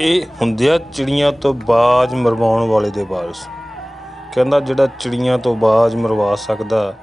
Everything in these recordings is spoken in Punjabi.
ਇਹ ਹੁੰਦੇ ਆ ਚਿੜੀਆਂ ਤੋਂ ਬਾਜ ਮਰਵਾਉਣ ਵਾਲੇ ਦੇ ਵਾਰਸ। ਕਹਿੰਦਾ ਜਿਹੜਾ ਚਿੜੀਆਂ ਤੋਂ ਬਾਜ ਮਰਵਾ ਸਕਦਾ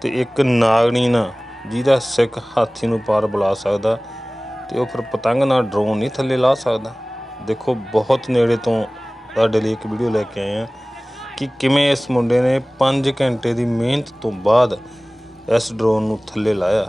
ਤੇ ਇੱਕ ਨਾਗਣੀ ਨਾ ਜਿਹਦਾ ਸਿੱਖ ਹਾਥੀ ਨੂੰ ਪਾਰ ਬੁਲਾ ਸਕਦਾ ਤੇ ਉਹ ਫਿਰ ਪਤੰਗ ਨਾਲ ਡਰੋਨ ਨਹੀਂ ਥੱਲੇ ਲਾ ਸਕਦਾ। ਦੇਖੋ, ਬਹੁਤ ਨੇੜੇ ਤੋਂ ਤੁਹਾਡੇ ਲਈ ਇੱਕ ਵੀਡੀਓ ਲੈ ਕੇ ਆਏ ਆ ਕਿ ਕਿਵੇਂ ਇਸ ਮੁੰਡੇ ਨੇ 5 ਘੰਟੇ ਦੀ ਮਿਹਨਤ ਤੋਂ ਬਾਅਦ ਇਸ ਡਰੋਨ ਨੂੰ ਥੱਲੇ ਲਾਇਆ।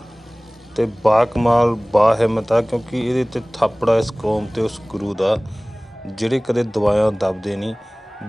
ਤੇ ਬਾਕਮਾਲ ਬਾਹਿਮਤ ਆ, ਕਿਉਂਕਿ ਇਹਦੇ ਤੇ ਥਾਪੜਾ ਇਸ ਕੌਮ ਤੇ, ਉਸ ਗੁਰੂ ਦਾ, ਜਿਹੜੇ ਕਦੇ ਦਵਾਇਆ ਦਬਦੇ ਨਹੀਂ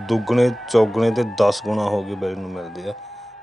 ਦੁੱਗਣੇ, ਚੌਗਣੇ ਤੇ 10 ਗੁਣਾ ਹੋ ਕੇ ਬੈਲ ਨੂੰ ਮਿਲਦੇ ਆ।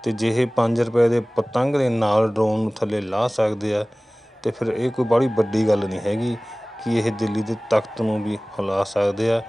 ਤੇ ਜੇ ਇਹ 5 ਰੁਪਏ ਦੇ ਪਤੰਗ ਦੇ ਨਾਲ ਡਰੋਨ ਨੂੰ ਥੱਲੇ ਲਾ ਸਕਦੇ ਆ, ਤੇ ਫਿਰ ਇਹ ਕੋਈ ਬੜੀ ਵੱਡੀ ਗੱਲ ਨਹੀਂ ਹੈਗੀ ਕਿ ਇਹ ਦਿੱਲੀ ਦੇ ਤਖਤ ਨੂੰ ਵੀ ਹਿਲਾ ਸਕਦੇ ਆ,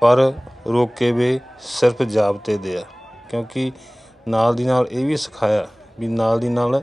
ਪਰ ਰੋਕੇ ਵੇ ਸਿਰਫ ਜਾਬਤੇ ਦੇ ਆ। ਕਿਉਂਕਿ ਨਾਲ ਦੀ ਨਾਲ ਇਹ ਵੀ ਸਿਖਾਇਆ ਵੀ ਨਾਲ ਦੀ ਨਾਲ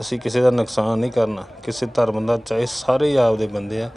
ਅਸੀਂ ਕਿਸੇ ਦਾ ਨੁਕਸਾਨ ਨਹੀਂ ਕਰਨਾ, ਕਿਸੇ ਧਰਮ ਦਾ, ਚਾਹੇ ਸਾਰੇ ਆਪਦੇ ਬੰਦੇ ਆ।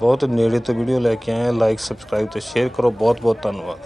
ਬਹੁਤ ਨੇੜੇ ਤੋਂ ਵੀਡੀਓ ਲੈ ਕੇ ਆਏ ਆ। ਲਾਈਕ ਸਬਸਕ੍ਰਾਈਬ ਤੇ ਸ਼ੇਅਰ ਕਰੋ। ਬਹੁਤ ਬਹੁਤ ਧੰਨਵਾਦ।